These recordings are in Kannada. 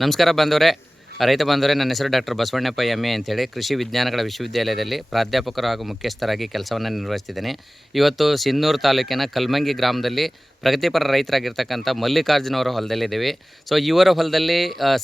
ನಮಸ್ಕಾರ ಬಂದವರೆ ರೈತ ಬಂದವರೇ ನನ್ನ ಹೆಸರು ಡಾಕ್ಟರ್ ಬಸವಣ್ಣಪ್ಪ ಎಂ ಎ ಅಂತೇಳಿ ಕೃಷಿ ವಿಜ್ಞಾನಗಳ ವಿಶ್ವವಿದ್ಯಾಲಯದಲ್ಲಿ ಪ್ರಾಧ್ಯಾಪಕರು ಹಾಗೂ ಮುಖ್ಯಸ್ಥರಾಗಿ ಕೆಲಸವನ್ನು ನಿರ್ವಹಿಸ್ತಿದ್ದೇನೆ. ಇವತ್ತು ಸಿನ್ನೂರು ತಾಲೂಕಿನ ಕಲ್ಮಂಗಿ ಗ್ರಾಮದಲ್ಲಿ ಪ್ರಗತಿಪರ ರೈತರಾಗಿರ್ತಕ್ಕಂಥ ಮಲ್ಲಿಕಾರ್ಜುನ ಅವರ ಹೊಲದಲ್ಲಿದ್ದೀವಿ. ಸೊ ಇವರ ಹೊಲದಲ್ಲಿ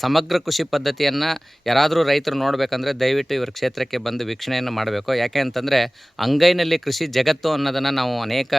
ಸಮಗ್ರ ಕೃಷಿ ಪದ್ಧತಿಯನ್ನು ಯಾರಾದರೂ ರೈತರು ನೋಡಬೇಕಂದ್ರೆ ದಯವಿಟ್ಟು ಇವರ ಕ್ಷೇತ್ರಕ್ಕೆ ಬಂದು ವೀಕ್ಷಣೆಯನ್ನು ಮಾಡಬೇಕು. ಯಾಕೆ ಅಂತಂದರೆ ಅಂಗೈನಲ್ಲಿ ಕೃಷಿ ಜಗತ್ತು ಅನ್ನೋದನ್ನು ನಾವು ಅನೇಕ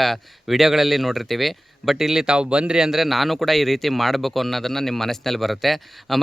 ವಿಡಿಯೋಗಳಲ್ಲಿ ನೋಡಿರ್ತೀವಿ. ಬಟ್ ಇಲ್ಲಿ ತಾವು ಬಂದ್ರಿ ಅಂದರೆ ನಾನು ಕೂಡ ಈ ರೀತಿ ಮಾಡಬೇಕು ಅನ್ನೋದನ್ನು ನಿಮ್ಮ ಮನಸ್ಸಿನಲ್ಲಿ ಬರುತ್ತೆ.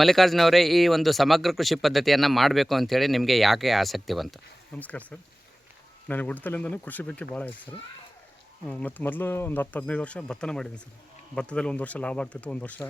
ಮಲ್ಲಿಕಾರ್ಜುನ ಅವರೇ ಈ ಒಂದು ಸಮಗ್ರ ಕೃಷಿ ಪದ್ಧತಿಯನ್ನು ಮಾಡಬೇಕು ಅಂತೇಳಿ ನಿಮಗೆ ಯಾಕೆ ಆಸಕ್ತಿ ಬಂತು? ನಮಸ್ಕಾರ ಸರ್. ನನಗೆ ಹುಟ್ಟದಲ್ಲಿಂದನೂ ಕೃಷಿ ಬಗ್ಗೆ ಭಾಳ ಆಯ್ತು ಸರ್. ಮತ್ತು ಮೊದಲು ಒಂದು ಹತ್ತು ಹದಿನೈದು ವರ್ಷ ಭತ್ತನ ಮಾಡಿದ್ದೀನಿ ಸರ್. ಭತ್ತದಲ್ಲಿ ಒಂದು ವರ್ಷ ಲಾಭ ಆಗ್ತಿತ್ತು, ಒಂದು ವರ್ಷ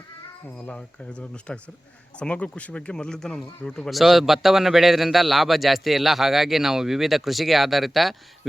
ಇದು ನಷ್ಟ ಆಗಿ ಸರ್. ಸಮಗ್ರ ಕೃಷಿ ಬಗ್ಗೆ ಮೊದಲಿದ್ದ ನಾನು ಯೂಟ್ಯೂಬಲ್ಲಿ ಸೊ ಭತ್ತವನ್ನು ಬೆಳೆಯೋದ್ರಿಂದ ಲಾಭ ಜಾಸ್ತಿ ಇಲ್ಲ. ಹಾಗಾಗಿ ನಾವು ವಿವಿಧ ಕೃಷಿಗೆ ಆಧಾರಿತ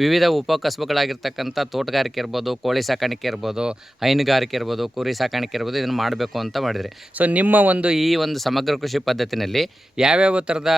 ವಿವಿಧ ಉಪಕಸಬುಗಳಾಗಿರ್ತಕ್ಕಂಥ ತೋಟಗಾರಿಕೆ ಇರ್ಬೋದು, ಕೋಳಿ ಸಾಕಾಣಿಕೆ ಇರ್ಬೋದು, ಹೈನುಗಾರಿಕೆ ಇರ್ಬೋದು, ಕುರಿ ಸಾಕಾಣಿಕೆ ಇರ್ಬೋದು, ಇದನ್ನು ಮಾಡಬೇಕು ಅಂತ ಮಾಡಿದ್ರಿ. ಸೊ ನಿಮ್ಮ ಒಂದು ಈ ಒಂದು ಸಮಗ್ರ ಕೃಷಿ ಪದ್ಧತಿನಲ್ಲಿ ಯಾವ್ಯಾವ ಥರದ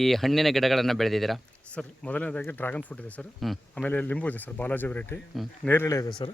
ಈ ಹಣ್ಣಿನ ಗಿಡಗಳನ್ನು ಬೆಳೆದಿದ್ದೀರಾ? ಸರ್ ಮೊದಲನೇದಾಗಿ ಡ್ರ್ಯಾಗನ್ ಫ್ರೂಟ್ ಇದೆ ಸರ್. ಆಮೇಲೆ ಲಿಂಬು ಇದೆ ಸರ್ ಬಾಲಾಜಿ ವೆರೈಟಿ. ನೇರಳೆ ಇದೆ ಸರ್.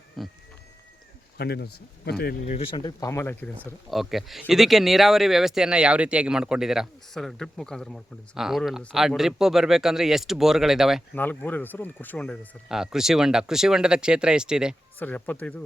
ಹಣ್ಣಿನ ಸರ್. ಮತ್ತು ಇಲ್ಲಿ ರೀಸೆಂಟಾಗಿ ಪಾಮಲ್ ಹಾಕಿದ್ದೀನಿ ಸರ್. ಓಕೆ. ಇದಕ್ಕೆ ನೀರಾವರಿ ವ್ಯವಸ್ಥೆಯನ್ನು ಯಾವ ರೀತಿಯಾಗಿ ಮಾಡ್ಕೊಂಡಿದ್ದೀರಾ? ಸರ್ ಡ್ರಿಪ್ ಮುಖಾಂತರ ಮಾಡ್ಕೊಂಡಿದ್ದೀನಿ ಸರ್. ಬೋರ್ವೆಲ್ ಆ ಡ್ರಿಪ್ ಬರಬೇಕಂದ್ರೆ ಎಷ್ಟು ಬೋರ್ಗಳಿದ್ದಾವೆ ನಾಲ್ಕು ಬೋರ್ ಇದೆ ಸರ್ ಒಂದು ಕೃಷಿ ಹೊಂಡ ಇದೆ ಸರ್. ಆ, ಕೃಷಿ ಹೊಂಡ. ಕೃಷಿ ಹೊಂಡದ ಕ್ಷೇತ್ರ ಎಷ್ಟಿದೆ? ಸರ್ ಎಪ್ಪತ್ತೈದು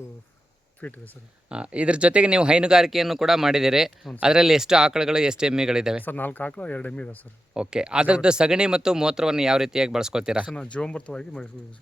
ಫೀಟ್ ಇದೆ ಸರ್ ಆ, ಇದ್ರ ಜೊತೆಗೆ ನೀವು ಹೈನುಗಾರಿಕೆಯನ್ನು ಕೂಡ ಮಾಡಿದ್ದೀರಿ. ಅದರಲ್ಲಿ ಎಷ್ಟು ಆಕಳುಗಳು ಎಷ್ಟು ಎಮ್ಮೆಗಳಿದ್ದಾವೆ ಸರ್ ನಾಲ್ಕು ಆಕಳು ಎರಡು ಎಮ್ಮೆ ಇದೆ ಸರ್. ಓಕೆ. ಅದರದ್ದು ಸಗಣಿ ಮತ್ತು ಮೂತ್ರವನ್ನು ಯಾವ ರೀತಿಯಾಗಿ ಬಳಸ್ಕೊಳ್ತೀರಾ? ಸರ್ ಜೀವಾಮೃತವಾಗಿ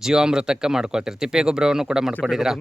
ಜೀವಾಮೃತಕ್ಕೆ ಮಾಡ್ಕೊಳ್ತೀರಾ. ತಿಪ್ಪೆ ಗೊಬ್ಬರವನ್ನು ಕೂಡ ಮಾಡ್ಕೊಂಡಿದ್ದೀರಾ?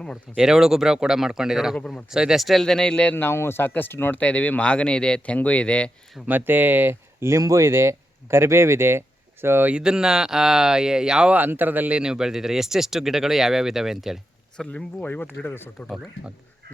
ಎರೆಹುಳು ಗೊಬ್ಬರ ಕೂಡ ಮಾಡ್ಕೊಂಡಿದ್ದೀರಾ? ಗೊಬ್ಬರ ಸೊ ಇದಷ್ಟೇ ಅಲ್ಲದೆ ಇಲ್ಲಿ ನಾವು ಸಾಕಷ್ಟು ನೋಡ್ತಾ ಇದ್ದೀವಿ. ಮಾಗನೆ ಇದೆ ತೆಂಗು ಇದೆ ಮತ್ತು ಲಿಂಬು ಇದೆ ಕರಿಬೇವಿದೆ ಸೊ ಇದನ್ನು ಯಾವ ಅಂತರದಲ್ಲಿ ನೀವು ಬೆಳೆದಿದ್ದೀರಿ? ಎಷ್ಟೆಷ್ಟು ಗಿಡಗಳು ಯಾವ್ಯಾವ ಇದ್ದಾವೆ ಅಂತೇಳಿ? ಸರ್ ಲಿಂಬು ಐವತ್ತು ಗಿಡ ಇದೆ ಸರ್ ಟೋಟಲ್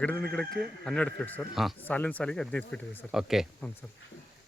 ಗಿಡದಿಂದ ಗಿಡಕ್ಕೆ ಹನ್ನೆರಡು ಫೀಟ್ ಸರ್. ಸಾಲಿನ ಸಾಲಿಗೆ ಹದಿನೈದು ಫೀಟ್ ಇದೆ ಸರ್. ಓಕೆ. ಹ್ಞೂ ಸರ್.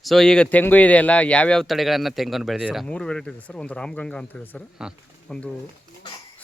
ಸೊ ಈಗ ತೆಂಗು ಇದೆಯಲ್ಲ ಯಾವ್ಯಾವ ತಳಿಗಳನ್ನು ತೆಂಗನ್ನು ಬೆಳೆದಿದೆ ಮೂರು ವೆರೈಟಿ ಇದೆ ಸರ್. ಒಂದು ರಾಮಗಂಗಾ ಅಂತ ಇದೆ ಸರ್. ಒಂದು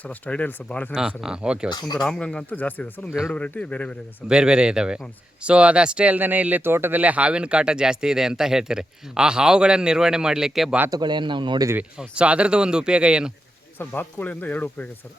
ಸರ್ ಅಷ್ಟು ಐಡಿಯಾ ಇಲ್ಲ ಸರ್ ಭಾಳ ದಿನ ಸರ್ ಓಕೆ ಓಕೆ. ಒಂದು ರಾಮಗಂಗಾ ಅಂತ ಜಾಸ್ತಿ ಇದೆ ಸರ್. ಒಂದು ಎರಡು ವೆರೈಟಿ ಬೇರೆ ಬೇರೆ ಇದೆ ಸರ್. ಬೇರೆ ಬೇರೆ ಇದ್ದಾವೆ ಸರ್. ಸೊ ಅದಷ್ಟೇ ಅಲ್ಲದೆ ಇಲ್ಲಿ ತೋಟದಲ್ಲಿ ಹಾವಿನ ಕಾಟ ಜಾಸ್ತಿ ಇದೆ ಅಂತ ಹೇಳ್ತೀರಿ. ಆ ಹಾವುಗಳನ್ನು ನಿರ್ವಹಣೆ ಮಾಡಲಿಕ್ಕೆ ಬಾತುಗಳನ್ನು ನಾವು ನೋಡಿದ್ವಿ. ಸೊ ಅದರದ್ದು ಒಂದು ಉಪಯೋಗ ಏನು? ಸರ್ ಬಾತ್ಕೋಳಿಯಿಂದ ಎರಡು ಉಪಯೋಗ ಸರ್.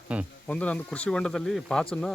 ಒಂದು ನಂದು ಕೃಷಿ ಹೊಂಡದಲ್ಲಿ ಪಾಚನ್ನ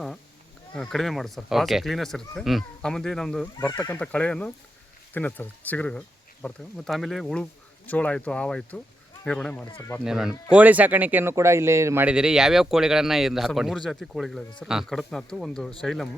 ಕಡಿಮೆ ಮಾಡುತ್ತೆ ಸರ್. ಪಾಚ ಕ್ಲೀನೆಸ್ ಇರುತ್ತೆ. ಆಮೇಲೆ ನಮ್ದು ಬರ್ತಕ್ಕಂಥ ಕಳೆಯನ್ನು ತಿನ್ನುತ್ತೆ ಸರ್ ಚಿಗುರು ಬರ್ತವೆ ಮತ್ತು ಆಮೇಲೆ ಹುಳು ಚೋಳ ಆಯಿತು ಹಾವಾಯಿತು. ನಿರ್ವಹಣೆ ಮಾಡಿ ಸರ್ ಬಾತ್ ನಿರ್ವಹಣೆ. ಕೋಳಿ ಸಾಕಾಣಿಕೆಯನ್ನು ಕೂಡ ಇಲ್ಲಿ ಮಾಡಿದಿರಿ ಯಾವ್ಯಾವ ಕೋಳಿಗಳನ್ನ ಇದು ಸರ್ ಹಾಕೊಂಡು ಮೂರು ಜಾತಿ ಕೋಳಿಗಳಿದೆ ಸರ್. ಒಂದು ಕಡಕ್ನಾಥ್ ಒಂದು ಶೈಲಮ್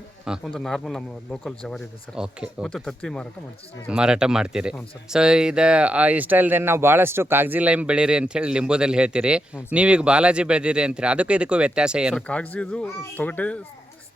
ಒಂದು ನಾರ್ಮಲ್ ನಮ್ಮ ಲೋಕಲ್ ಜವಾರಿ ಇದೆ ಸರ್. ಓಕೆ ಮತ್ತು ತತ್ತಿ ಮಾರಾಟ ಮಾಡ್ತೀವಿ ಮಾರಾಟ ಮಾಡ್ತೀರಿ. ಸೊ ಇದು ಆ, ಇಷ್ಟ ಇಲ್ಲದೆ ನಾವು ಬಹಳಷ್ಟು ಕಾಗಜಿ ಲೈಮ್ ಬೆಳೀರಿ ಅಂತ ಹೇಳಿ ಲಿಂಬುದಲ್ಲಿ ಹೇಳ್ತೀರಿ. ನೀವೀಗ ಬಾಲಾಜಿ ಬೆಳೆದಿರಿ ಅಂತೀರಿ. ಅದಕ್ಕೂ ಇದಕ್ಕೂ ವ್ಯತ್ಯಾಸ ಏನು? ಕಾಗಜಿದು ತೊಗಟೆ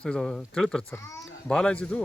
ಇದು ತಿಳಿತಿರುತ್ತೆ ಸರ್. ಬಾಲಾಜಿದು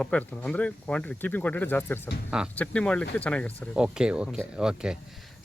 ದಪ್ಪ ಇರ್ತದೆ. ಅಂದ್ರೆ ಕ್ವಾಂಟಿಟಿ ಕೀಪಿಂಗ್ ಕ್ವಾಂಟಿಟಿ ಜಾಸ್ತಿ ಇರ್ತದೆ. ಚಟ್ನಿ ಮಾಡಲಿಕ್ಕೆ ಚೆನ್ನಾಗಿರುತ್ತೆ sir okay okay okay.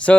So